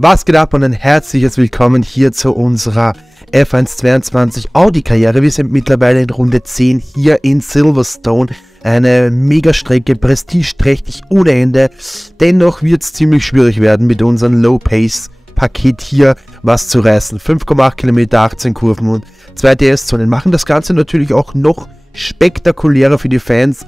Was geht ab und ein herzliches Willkommen hier zu unserer F122 Audi-Karriere. Wir sind mittlerweile in Runde 10 hier in Silverstone. Eine Megastrecke, prestigeträchtig ohne Ende. Dennoch wird es ziemlich schwierig werden mit unserem Low-Pace-Paket hier was zu reißen. 5,8 Kilometer, 18 Kurven und 2 DS-Zonen machen das Ganze natürlich auch noch spektakulärer für die Fans,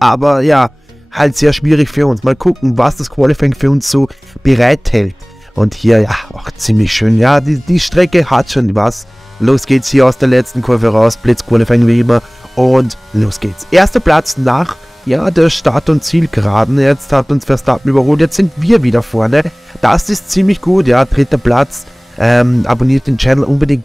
aber ja, halt sehr schwierig für uns. Mal gucken, was das Qualifying für uns so bereithält. Und hier, ja, auch ziemlich schön. Ja, die, die Strecke hat schon was. Los geht's hier aus der letzten Kurve raus. Blitzqualifying wie immer. Und los geht's. Erster Platz nach, ja, der Start- und Zielgeraden. Jetzt hat uns Verstappen überholt. Jetzt sind wir wieder vorne. Das ist ziemlich gut, ja. Dritter Platz. Ähm, abonniert den Channel unbedingt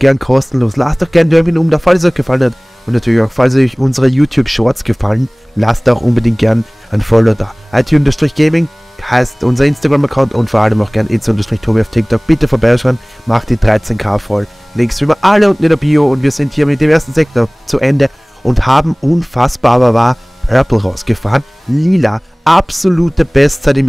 gern kostenlos. Lasst doch gern Dörfin um, da falls es euch gefallen hat. Und natürlich auch, falls euch unsere YouTube Shorts gefallen, lasst auch unbedingt gern ein Follow da. IT-Gaming heißt unser Instagram-Account und vor allem auch gern itz-tobi auf TikTok. Bitte vorbeischauen, macht die 13k voll. Links wie immer alle unten in der Bio und wir sind hier mit dem ersten Sektor zu Ende und haben unfassbar aber war Purple rausgefahren. Lila, absolute Bestzeit im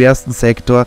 ersten Sektor.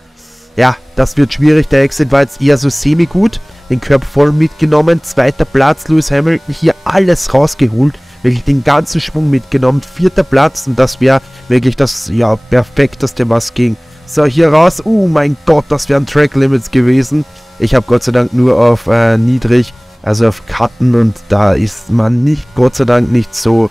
Ja, das wird schwierig. Der Exit war jetzt eher so semi-gut. Den Körper voll mitgenommen. Zweiter Platz, Lewis Hamilton hier alles rausgeholt. Wirklich den ganzen Schwung mitgenommen. Vierter Platz und das wäre wirklich das ja perfekteste, was ging. So, hier raus. Oh mein Gott, das wären Track Limits gewesen. Ich habe Gott sei Dank nur auf äh, niedrig, also auf Cutten und da ist man nicht, Gott sei Dank nicht so,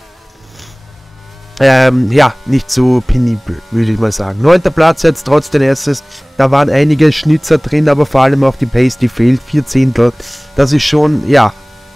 ähm, ja, nicht so penibel, würde ich mal sagen. Neunter Platz jetzt trotzdem erstes. Da waren einige Schnitzer drin, aber vor allem auch die Pace, die fehlt. Vier Zehntel. Das ist schon, ja,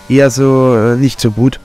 eher so äh, nicht so gut.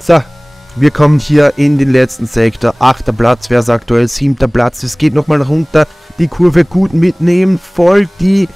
So, wir kommen hier in den letzten Sektor. Achter Platz wäre es aktuell, siebter Platz. Es geht nochmal runter. Die Kurve gut mitnehmen, voll die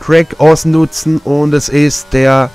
Track ausnutzen und es ist der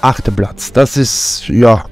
achte Platz. Das ist, ja.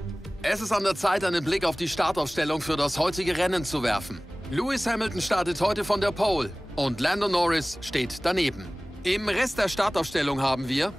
Es ist an der Zeit, einen Blick auf die Startaufstellung für das heutige Rennen zu werfen. Lewis Hamilton startet heute von der Pole und Lando Norris steht daneben. Im Rest der Startaufstellung haben wir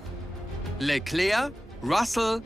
Leclerc, Russell,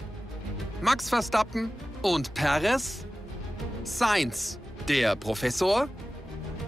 Max Verstappen und Perez Sainz, der Professor,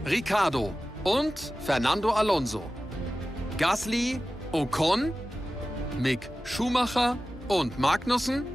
Ricardo und Fernando Alonso. Gasly, Ocon, Mick Schumacher und Magnussen,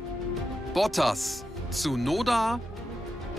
Bottas, Tsunoda,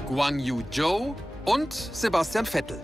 Guang Yu Zhou und Sebastian Vettel.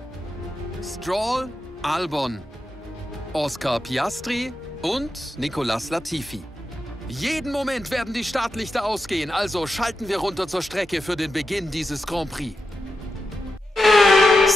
Stroll, Albon, Oscar Piastri und Nicolas Latifi. Jeden Moment werden die Startlichter ausgehen, also schalten wir runter zur Strecke für den Beginn dieses Grand Prix.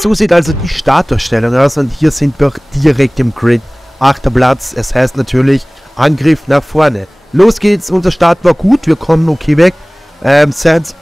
So sieht also die Startausstellung aus und hier sind wir direkt im Grid. Achter Platz, es heißt natürlich Angriff nach vorne. Los geht's, unser Start war gut, wir kommen okay weg. Ähm, Sands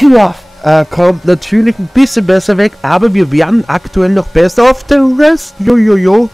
ja, äh, kommt natürlich ein bisschen besser weg, aber wir werden aktuell noch besser auf den Rest. Jojojo.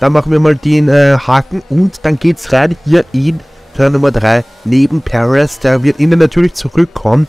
Dann machen wir mal den äh, Haken und dann geht's rein hier in Turn Nummer 3 neben Paris. Der wird innen natürlich zurückkommen.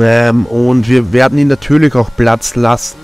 Ähm, und wir werden ihn natürlich auch Platz lassen.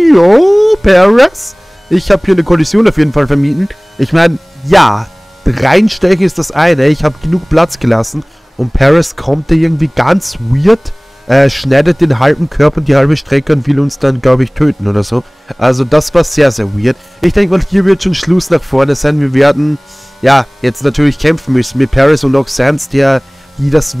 Jo, Paris. Ich habe hier eine Kollision auf jeden Fall vermieden. Ich meine, ja, reinstechen ist das eine. Ich habe genug Platz gelassen. Und Paris kommt da irgendwie ganz weird äh, schneidet den halben Körper und die halbe Strecke und will uns dann, glaube ich, töten oder so. Also das war sehr, sehr weird. Ich denke mal, hier wird schon Schluss nach vorne sein. Wir werden, ja, jetzt natürlich kämpfen müssen mit Paris und Sands, der, die das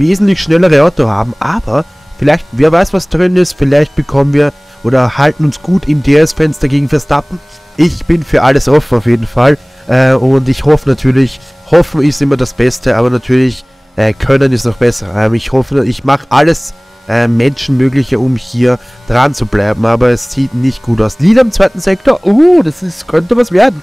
wesentlich schnellere Auto haben. Aber vielleicht, wer weiß, was drin ist, vielleicht bekommen wir oder halten uns gut im DS-Fenster gegen Verstappen. Ich bin für alles offen auf jeden Fall. Äh, und ich hoffe natürlich, hoffen ist immer das Beste, aber natürlich äh, können ist noch besser. Ähm, ich hoffe, ich mache alles äh, Menschenmögliche, um hier dran zu bleiben. Aber es sieht nicht gut aus. Lieder im zweiten Sektor. Uh, das ist, könnte was werden.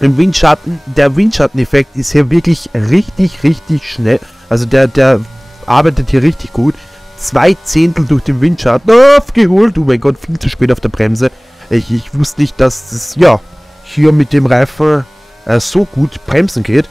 Im Windschatten, der Windschatteneffekt ist hier wirklich richtig, richtig schnell. Also der, der arbeitet hier richtig gut. Zwei Zehntel durch den Windschatten aufgeholt. Oh mein Gott, viel zu spät auf der Bremse. Ich, ich wusste nicht, dass es, ja, hier mit dem Reifen äh, so gut bremsen geht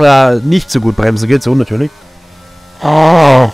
äh, nicht so gut bremsen geht, so natürlich. Oh,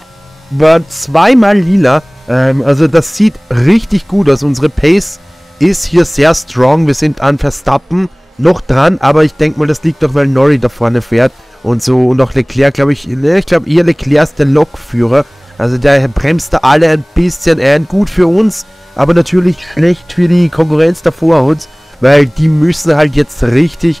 war zweimal lila. Ähm, also das sieht richtig gut aus. Unsere Pace ist hier sehr strong. Wir sind an Verstappen noch dran, aber ich denke mal, das liegt doch, weil Norrie da vorne fährt und so. Und auch Leclerc, glaube ich, ne, ich glaube eher Leclerc ist der Lokführer. Also der bremst da alle ein bisschen ein. Gut für uns, aber natürlich schlecht für die Konkurrenz da vor uns, weil die müssen halt jetzt richtig,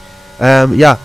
ähm, ja,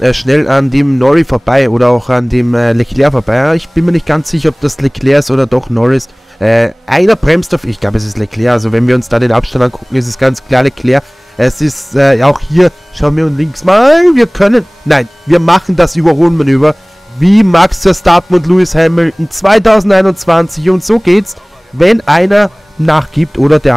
äh, schnell an dem Norrie vorbei oder auch an dem äh, Leclerc vorbei. Ich bin mir nicht ganz sicher, ob das Leclerc ist oder doch Norris. Äh, einer bremst auf, ich glaube es ist Leclerc, also wenn wir uns da den Abstand angucken, ist es ganz klar Leclerc. Es ist äh, auch hier, schauen wir uns links mal, wir können, nein, wir machen das Überholmanöver wie Max Verstappen und Lewis Hamilton 2021 und so geht's, wenn einer nachgibt oder der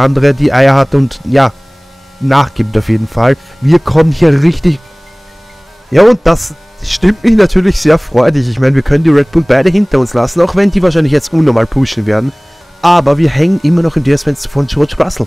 andere die Eier hat und ja, nachgibt auf jeden Fall. Wir kommen hier richtig... Ja und das stimmt mich natürlich sehr freudig. Ich meine, wir können die Red Bull beide hinter uns lassen, auch wenn die wahrscheinlich jetzt unnormal pushen werden. Aber wir hängen immer noch im DS-Fenster von George Russell.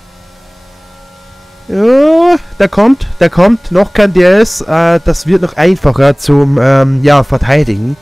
Ja, der kommt, der kommt. Noch kein DS. Äh, das wird noch einfacher zum ähm, ja, Verteidigen.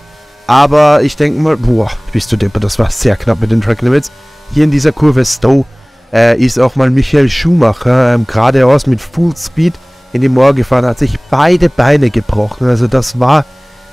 Aber ich denke mal, boah, bist du depper, das war sehr knapp mit den Track Limits. Hier in dieser Kurve Stowe äh, ist auch mal Michael Schumacher ähm, geradeaus mit Full Speed in die Moor gefahren, hat sich beide Beine gebrochen. Also das war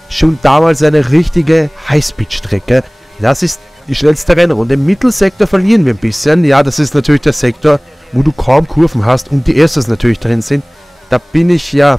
schon damals eine richtige Highspeed-Strecke. Das ist die schnellste Rennrunde. Im Mittelsektor verlieren wir ein bisschen. Ja, das ist natürlich der Sektor, wo du kaum Kurven hast und die Erstes natürlich drin sind. Da bin ich ja,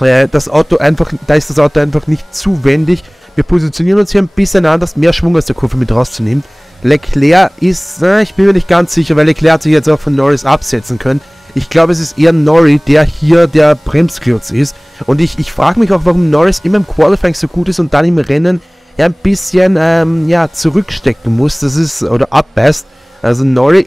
äh, das Auto einfach, da ist das Auto einfach nicht zu wendig. Wir positionieren uns hier ein bisschen anders, mehr Schwung aus der Kurve mit rauszunehmen. Leclerc ist, äh, ich bin mir nicht ganz sicher, weil Leclerc hat sich jetzt auch von Norris absetzen können. Ich glaube, es ist eher Norris, der hier der Bremsklotz ist. Und ich, ich frage mich auch, warum Norris immer im Qualifying so gut ist und dann im Rennen ja ein bisschen ähm, ja, zurückstecken muss. Das ist, oder abbeißt. Also Norris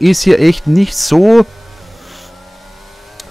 ist hier echt nicht so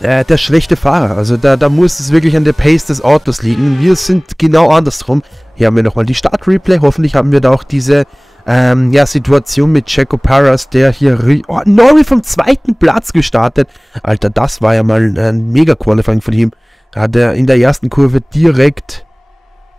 äh, der schlechte Fahrer. Also da, da muss es wirklich an der Pace des Autos liegen. Wir sind genau andersrum. Hier haben wir nochmal die Start-Replay. Hoffentlich haben wir da auch diese ähm, ja, Situation mit Checo Paras, der hier... Oh, Norris vom zweiten Platz gestartet. Alter, das war ja mal ein Mega-Qualifying von ihm. Hat er in der ersten Kurve direkt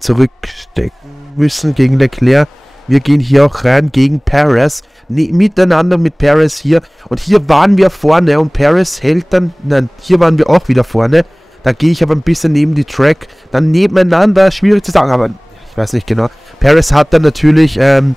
zurückstecken müssen gegen Leclerc. Wir gehen hier auch rein gegen Paris. Ne, miteinander mit Paris hier. Und hier waren wir vorne und Paris hält dann... Nein, hier waren wir auch wieder vorne. Da gehe ich aber ein bisschen neben die Track. Dann nebeneinander, schwierig zu sagen, aber ich weiß nicht genau. Paris hat dann natürlich ähm,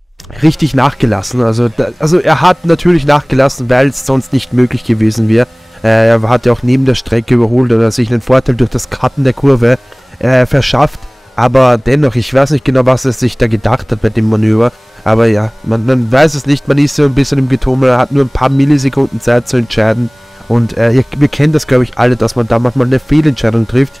richtig nachgelassen. Also, da, also er hat natürlich nachgelassen, weil es sonst nicht möglich gewesen wäre. Äh, er hat ja auch neben der Strecke überholt oder sich einen Vorteil durch das Cutten der Kurve äh, verschafft. Aber dennoch, ich weiß nicht genau, was er sich da gedacht hat bei dem Manöver. Aber ja, man, man weiß es nicht, man ist so ein bisschen im Getummel, hat nur ein paar Millisekunden Zeit zu entscheiden. Und äh, wir kennen das, glaube ich, alle, dass man da manchmal eine Fehlentscheidung trifft.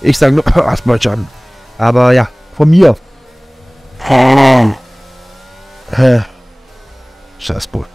Ich sage nur, erstmal schon. Aber ja, von mir. Äh, Scheißbull.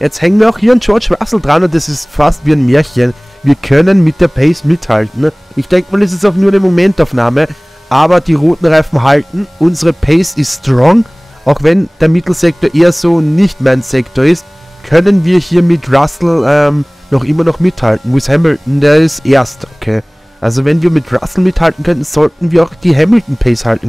Jetzt hängen wir auch hier an George Russell dran und das ist fast wie ein Märchen. Wir können mit der Pace mithalten. Ich denke mal, es ist auch nur eine Momentaufnahme, aber die roten Reifen halten. Unsere Pace ist strong. Auch wenn der Mittelsektor eher so nicht mein Sektor ist, können wir hier mit Russell ähm, noch immer noch mithalten. Muss Hamilton, der ist erst, okay. Also wenn wir mit Russell mithalten könnten, sollten wir auch die Hamilton Pace halten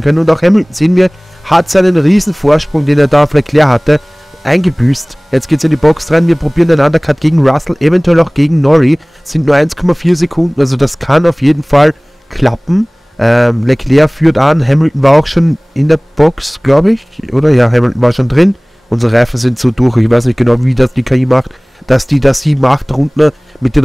können. Und auch Hamilton, sehen wir, hat seinen riesen Vorsprung, den er da auf Leclerc hatte, eingebüßt. Jetzt geht es in die Box rein. Wir probieren den Undercut gegen Russell, eventuell auch gegen Norrie. Sind nur 1,4 Sekunden, also das kann auf jeden Fall klappen. Ähm, Leclerc führt an. Hamilton war auch schon in der Box, glaube ich. Oder? Ja, Hamilton war schon drin. Unsere Reifen sind so durch. Ich weiß nicht genau, wie das die KI macht dass die das sie macht, Runden mit den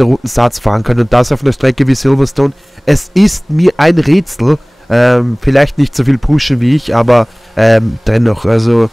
roten Starts fahren können. Und das auf einer Strecke wie Silverstone. Es ist mir ein Rätsel. Ähm, vielleicht nicht so viel pushen wie ich, aber ähm, dennoch, also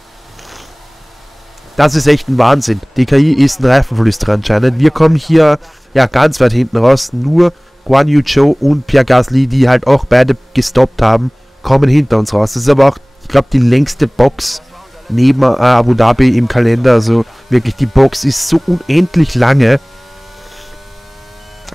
das ist echt ein Wahnsinn. Die KI ist ein Reifenflüsterer anscheinend. Wir kommen hier ja ganz weit hinten raus. Nur Guan Yu Zhou und Pierre Gasly, die halt auch beide gestoppt haben, kommen hinter uns raus. Das ist aber auch, ich glaube, die längste Box neben äh, Abu Dhabi im Kalender. Also wirklich, die Box ist so unendlich lange.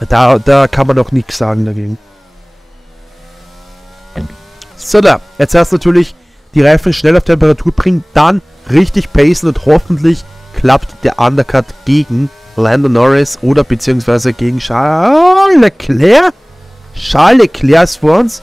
Da, da kann man auch nichts sagen dagegen. So, da. Jetzt erst natürlich die Reifen schnell auf Temperatur bringen, dann richtig pacen und hoffentlich klappt der Undercut gegen Lando Norris oder beziehungsweise gegen Charles Leclerc. Charles Leclerc ist vor uns.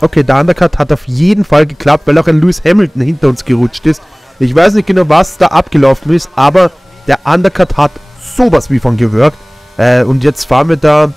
Okay, der Undercut hat auf jeden Fall geklappt, weil auch ein Lewis Hamilton hinter uns gerutscht ist. Ich weiß nicht genau, was da abgelaufen ist, aber der Undercut hat sowas wie von gewirkt. Äh, und jetzt fahren wir da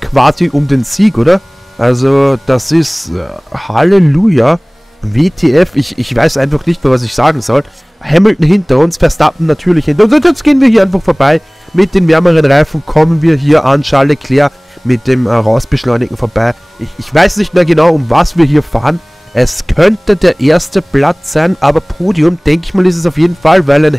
quasi um den Sieg, oder? Also, das ist äh, Halleluja. WTF, ich, ich weiß einfach nicht mehr, was ich sagen soll. Hamilton hinter uns, Verstappen natürlich hinter uns. Und jetzt gehen wir hier einfach vorbei. Mit den wärmeren Reifen kommen wir hier an Charles Leclerc mit dem äh, Rausbeschleunigen vorbei. Ich, ich weiß nicht mehr genau, um was wir hier fahren. Es könnte der erste Platz sein, aber Podium, denke ich mal, ist es auf jeden Fall, weil ein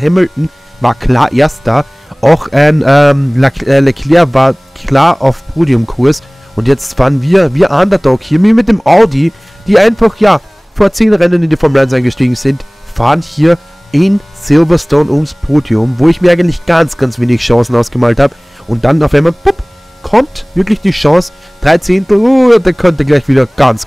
Hamilton war klar erster. Auch ein ähm, äh, Leclerc war klar auf Podiumkurs. Und jetzt fahren wir, wir Underdog hier, mit dem Audi, die einfach, ja, vor 10 Rennen in die Formel 1 eingestiegen sind, fahren hier in Silverstone ums Podium, wo ich mir eigentlich ganz, ganz wenig Chancen ausgemalt habe. Und dann auf einmal, pup, kommt wirklich die Chance, drei Zehntel, uh, der könnte gleich wieder ganz,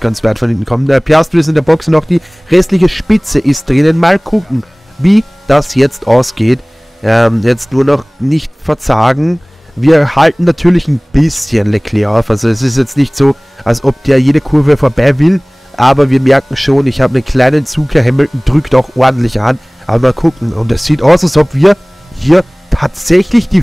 ganz weit von hinten kommen. Der Piastri ist in der Box und auch die restliche Spitze ist drinnen. Mal gucken, wie das jetzt ausgeht. Ähm, jetzt nur noch nicht verzagen. Wir halten natürlich ein bisschen Leclerc auf. Also es ist jetzt nicht so, als ob der jede Kurve vorbei will. Aber wir merken schon, ich habe einen kleinen Zug. Herr Hamilton drückt auch ordentlich an. Aber mal gucken. Und es sieht aus, als ob wir hier tatsächlich die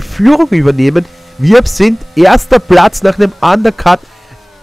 Führung übernehmen. Wir sind erster Platz nach einem Undercut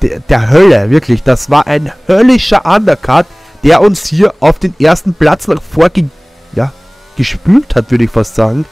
der, der Hölle. Wirklich, das war ein höllischer Undercut, der uns hier auf den ersten Platz nach vorne ja, gespült hat, würde ich fast sagen.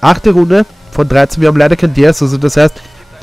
Achte Runde von 13. Wir haben leider kein DS, also das heißt,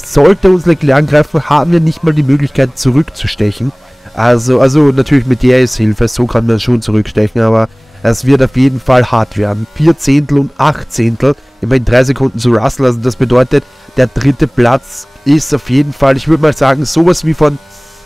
sollte uns Leclerc angreifen, haben wir nicht mal die Möglichkeit zurückzustechen. Also, also natürlich mit DRS-Hilfe, so kann man schon zurückstechen, aber es wird auf jeden Fall hart werden. Vier Zehntel und acht Zehntel, immerhin drei Sekunden zu Russell, also das bedeutet, der dritte Platz ist auf jeden Fall, ich würde mal sagen, sowas wie von,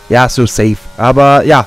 ja, so safe. Aber ja,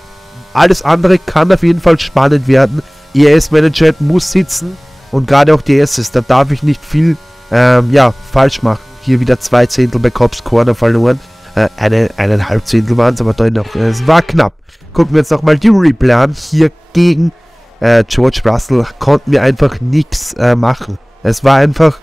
alles andere kann auf jeden Fall spannend werden. ES-Manager muss sitzen und gerade auch die SS, da darf ich nicht viel, ähm, ja, falsch machen. Hier wieder zwei Zehntel bei Cops Corner verloren. Äh, eine, eineinhalb Zehntel waren es, aber da noch, äh, es war knapp. Gucken wir uns nochmal die Replay an. Hier gegen äh, George Russell konnten wir einfach nichts äh, machen. Es war einfach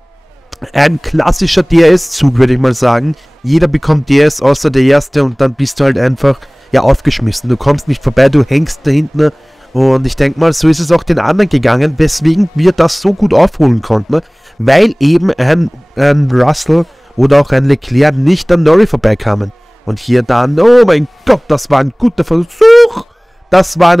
ein klassischer DRS-Zug, würde ich mal sagen. Jeder bekommt DRS außer der erste und dann bist du halt einfach ja aufgeschmissen. Du kommst nicht vorbei, du hängst da hinten. Und ich denke mal, so ist es auch den anderen gegangen, weswegen wir das so gut aufholen konnten. Weil eben ein, ein Russell oder auch ein Leclerc nicht an Norrie vorbeikamen. Und hier dann, oh mein Gott, das war ein guter Versuch. Das war ein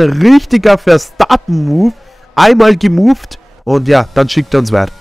richtiger Verstappen-Move. Einmal gemoved und ja, dann schickt er uns weiter.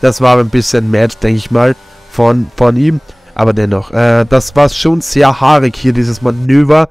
Das war ein bisschen mad, denke ich mal, von, von ihm. Aber dennoch, äh, das war schon sehr haarig hier, dieses Manöver.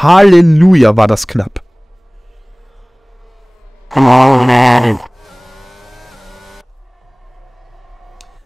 Halleluja, war das knapp.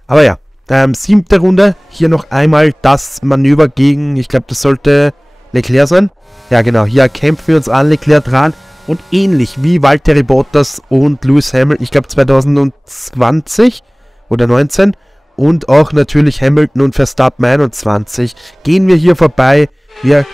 Aber ja, ähm, siebte Runde. Hier noch einmal das Manöver gegen, ich glaube, das sollte Leclerc sein. Ja, genau. Hier kämpfen wir uns an, Leclerc dran. Und ähnlich wie Valtteri Bottas und Lewis Hamilton, ich glaube 2020 oder 19 und auch natürlich Hamilton und Verstappen 21, gehen wir hier vorbei. Wir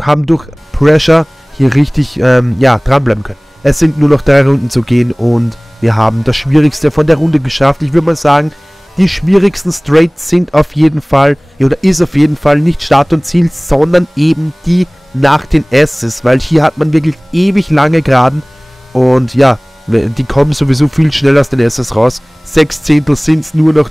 haben durch Pressure hier richtig ähm, ja, dranbleiben können. Es sind nur noch drei Runden zu gehen und wir haben das Schwierigste von der Runde geschafft. Ich würde mal sagen, die schwierigsten Straights sind auf jeden Fall, oder ist auf jeden Fall nicht Start und Ziel, sondern eben die nach den S's, weil hier hat man wirklich ewig lange Geraden und ja, die kommen sowieso viel schneller aus den S's raus. Sechs Zehntel sind es nur noch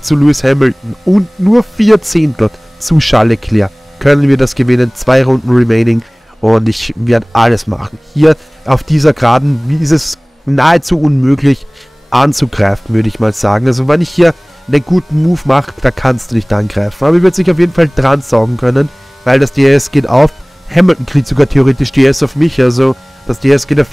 zu Lewis Hamilton und nur vier Zehntel zu Charles Leclerc. Können wir das gewinnen? Zwei Runden remaining und ich werde alles machen. Hier auf dieser Geraden ist es nahezu unmöglich anzugreifen, würde ich mal sagen. Also wenn ich hier einen guten Move mache, da kannst du nicht angreifen. Aber ich würde sich auf jeden Fall dran saugen können, weil das DS geht auf. Hamilton kriegt sogar theoretisch DS auf mich, also das DS geht auf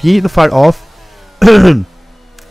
jeden Fall auf.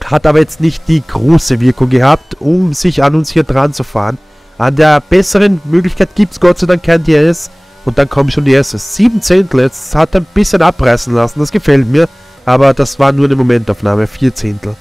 Hat aber jetzt nicht die große Wirkung gehabt, um sich an uns hier dran zu fahren. An der besseren Möglichkeit gibt es Gott sei Dank kein DS. Und dann kommen schon die ersten 7 Zehntel. Jetzt hat er ein bisschen abreißen lassen, das gefällt mir. Aber das war nur eine Momentaufnahme, 4 Zehntel.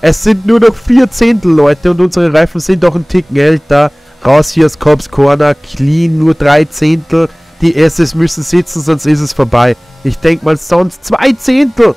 Es sind nur noch 4 Zehntel, Leute, und unsere Reifen sind auch ein Ticken älter. Raus hier aus Cobbs Corner, clean, nur 3 Zehntel. Die SS müssen sitzen, sonst ist es vorbei. Ich denke mal sonst 2 Zehntel.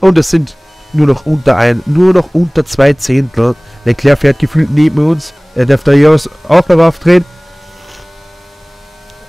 Und es sind nur noch unter ein, nur noch unter 2 Zehntel. Leclerc fährt gefühlt neben uns. Er darf da hier auch beim Aufdrehen.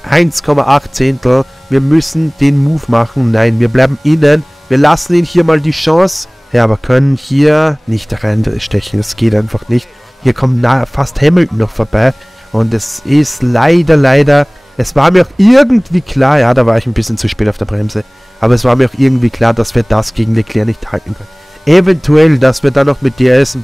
1,8 Zehntel. Wir müssen den Move machen. Nein, wir bleiben innen. Wir lassen ihn hier mal die Chance. Ja, aber können hier nicht reinstechen. Das geht einfach nicht. Hier kommt fast Hamilton noch vorbei. Und es ist leider, leider es war mir auch irgendwie klar, ja, da war ich ein bisschen zu spät auf der Bremse, aber es war mir auch irgendwie klar, dass wir das gegen Leclerc nicht halten können. Eventuell, dass wir dann noch mit DRS ein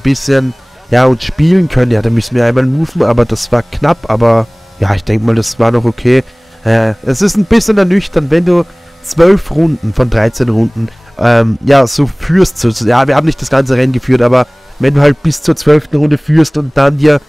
bisschen, ja, uns spielen können. Ja, da müssen wir einmal moven, aber das war knapp, aber ja, ich denke mal, das war noch okay. Äh, es ist ein bisschen ernüchternd, wenn du zwölf Runden von 13 Runden, ähm, ja, so führst. So, ja, wir haben nicht das ganze Rennen geführt, aber wenn du halt bis zur zwölften Runde führst und dann dir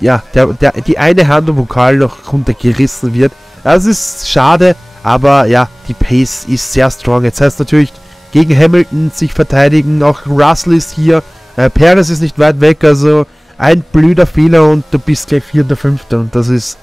ja, der, der, die eine Hand im Vokal noch runtergerissen wird. Das ist schade, aber ja, die Pace ist sehr strong. Jetzt heißt natürlich gegen Hamilton sich verteidigen. Auch Russell ist hier. Äh, Perez ist nicht weit weg, also ein blöder Fehler und du bist gleich Vierter, Fünfter. Und das ist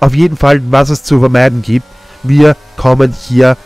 auf jeden Fall, was es zu vermeiden gibt. Wir kommen hier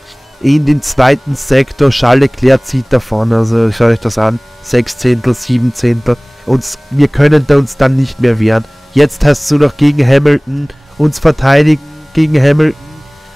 in den zweiten Sektor. Charles Leclerc zieht davon. Also schaut euch das an. Sechs Zehntel, sieben Zehntel. Und wir können uns dann nicht mehr wehren. Jetzt hast du noch gegen Hamilton uns verteidigen, gegen Hamilton.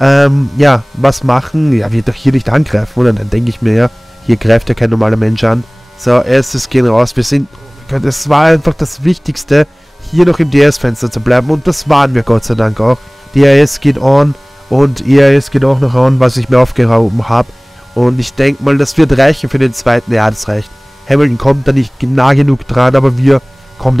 Ähm, ja, was machen? Ja, wird doch hier nicht angreifen, oder? Dann denke ich mir ja, hier greift ja kein normaler Mensch an. So, erstes gehen raus. Wir sind. Das war einfach das Wichtigste, hier noch im DRS-Fenster zu bleiben. Und das waren wir Gott sei Dank auch. DRS geht on und ERS geht auch noch on, was ich mir aufgehoben habe. Und ich denke mal, das wird reichen für den zweiten. Ja, das reicht. Hamilton kommt da nicht nah genug dran, aber wir kommt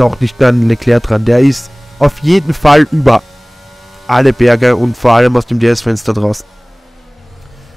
auch nicht an Leclerc dran. Der ist auf jeden Fall über alle Berge und vor allem aus dem DS-Fenster draußen.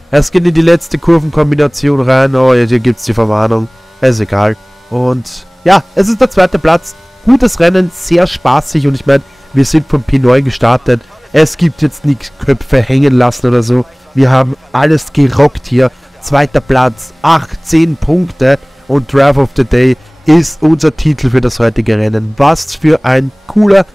Es geht in die letzte Kurvenkombination rein. Oh, hier gibt es die Verwarnung. Ist egal. Und ja, es ist der zweite Platz. Gutes Rennen, sehr spaßig. Und ich meine, wir sind vom P9 gestartet. Es gibt jetzt nichts Köpfe hängen lassen oder so. Wir haben alles gerockt hier. Zweiter Platz, 18 Punkte und Drive of the Day ist unser Titel für das heutige Rennen. Was für ein cooler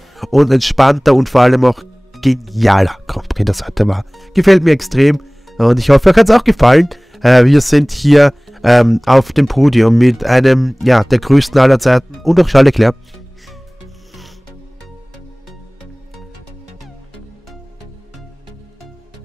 und entspannter und vor allem auch genialer Grand Prix das heute war. Gefällt mir extrem und ich hoffe, euch hat es auch gefallen. Äh, wir sind hier ähm, auf dem Podium mit einem, ja, der größten aller Zeiten und auch Charles Leclerc.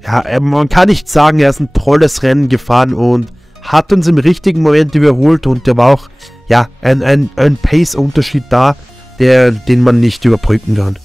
Ja, äh, man kann nicht sagen, er ist ein tolles Rennen gefahren und hat uns im richtigen Moment überholt und der war auch ja, ein, ein, ein Pace-Unterschied da, der, den man nicht überbrücken kann.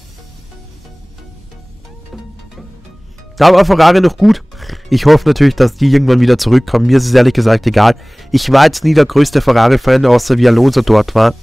Da war Ferrari noch gut. Ich hoffe natürlich, dass die irgendwann wieder zurückkommen. Mir ist es ehrlich gesagt egal. Ich war jetzt nie der größte Ferrari-Fan, außer wie Alonso dort war.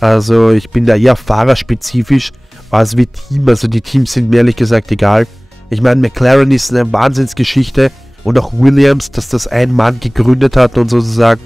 Also ich bin da eher fahrerspezifisch, als wie Team. Also die Teams sind mir ehrlich gesagt egal. Ich meine, McLaren ist eine Wahnsinnsgeschichte und auch Williams, dass das ein Mann gegründet hat und sozusagen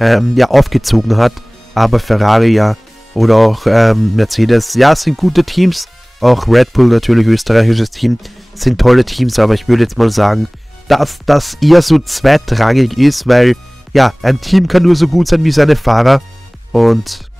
ähm, ja, aufgezogen hat. Aber Ferrari ja oder auch ähm, Mercedes, ja, sind gute Teams. Auch Red Bull natürlich, österreichisches Team, sind tolle Teams, aber ich würde jetzt mal sagen, dass das eher so zweitrangig ist, weil ja, ein Team kann nur so gut sein wie seine Fahrer und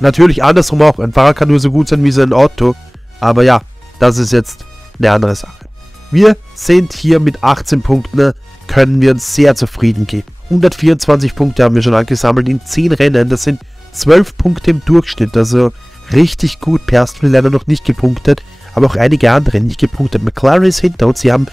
natürlich andersrum auch, ein Fahrer kann nur so gut sein wie sein Auto, aber ja, das ist jetzt eine andere Sache. Wir sind hier mit 18 Punkten, können wir uns sehr zufrieden geben. 124 Punkte haben wir schon angesammelt in 10 Rennen. Das sind 12 Punkte im Durchschnitt. Also richtig gut. Perstl leider noch nicht gepunktet, aber auch einige andere nicht gepunktet. McLaren ist hinter uns. Sie haben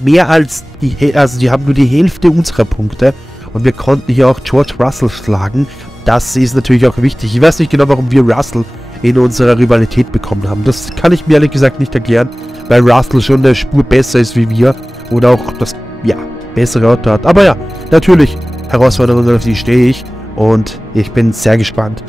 mehr als die, also die haben nur die Hälfte unserer Punkte. Und wir konnten hier auch George Russell schlagen. Das ist natürlich auch wichtig. Ich weiß nicht genau, warum wir Russell in unserer Rivalität bekommen haben. Das kann ich mir ehrlich gesagt nicht erklären, weil Russell schon eine Spur besser ist wie wir. Oder auch das, ja, bessere Auto hat. Aber ja, natürlich, Herausforderungen, auf die stehe ich und ich bin sehr gespannt.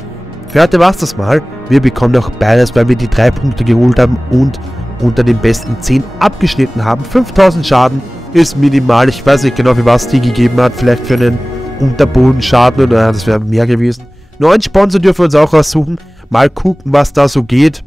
Für heute war es das mal. Wir bekommen noch beides, weil wir die drei Punkte geholt haben und unter den besten 10 abgeschnitten haben. 5000 Schaden ist minimal. Ich weiß nicht genau, wie was die gegeben hat. Vielleicht für einen Unterbodenschaden oder das wäre mehr gewesen. Neuen Sponsor dürfen wir uns auch aussuchen. Mal gucken, was da so geht.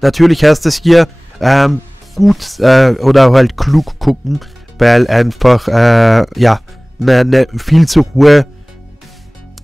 Natürlich heißt es hier ähm, gut äh, oder halt klug gucken, weil einfach, äh, ja, eine ne viel zu hohe,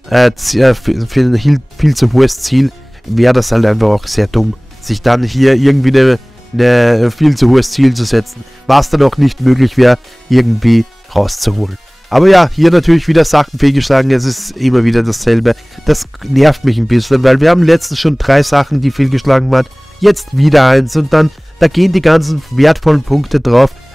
äh, für, ein viel zu hohes Ziel wäre das halt einfach auch sehr dumm, sich dann hier irgendwie eine, eine viel zu hohes Ziel zu setzen, was dann auch nicht möglich wäre, irgendwie rauszuholen. Aber ja, hier natürlich wieder Sachen fehlgeschlagen, es ist immer wieder dasselbe. Das nervt mich ein bisschen, weil wir haben letztens schon drei Sachen, die fehlgeschlagen waren, jetzt wieder eins und dann, da gehen die ganzen wertvollen Punkte drauf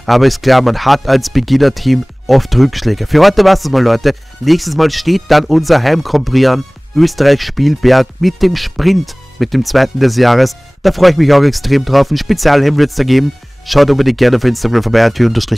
aber ist klar, man hat als Beginner-Team oft Rückschläge. Für heute war es das mal, Leute. Nächstes Mal steht dann unser Heim an. Österreich Spielberg mit dem Sprint mit dem zweiten des Jahres. Da freue ich mich auch extrem drauf. Ein Spezialhemd wird es da geben. Schaut unbedingt gerne auf Instagram vorbei,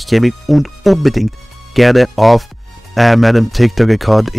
gaming und unbedingt gerne auf äh, meinem TikTok-Account,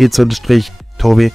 tobi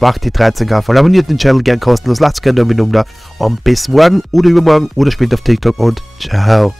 macht die 13k voll. Abonniert den Channel gern kostenlos, lasst gerne Daumen da. Und bis morgen oder übermorgen oder später auf TikTok und ciao.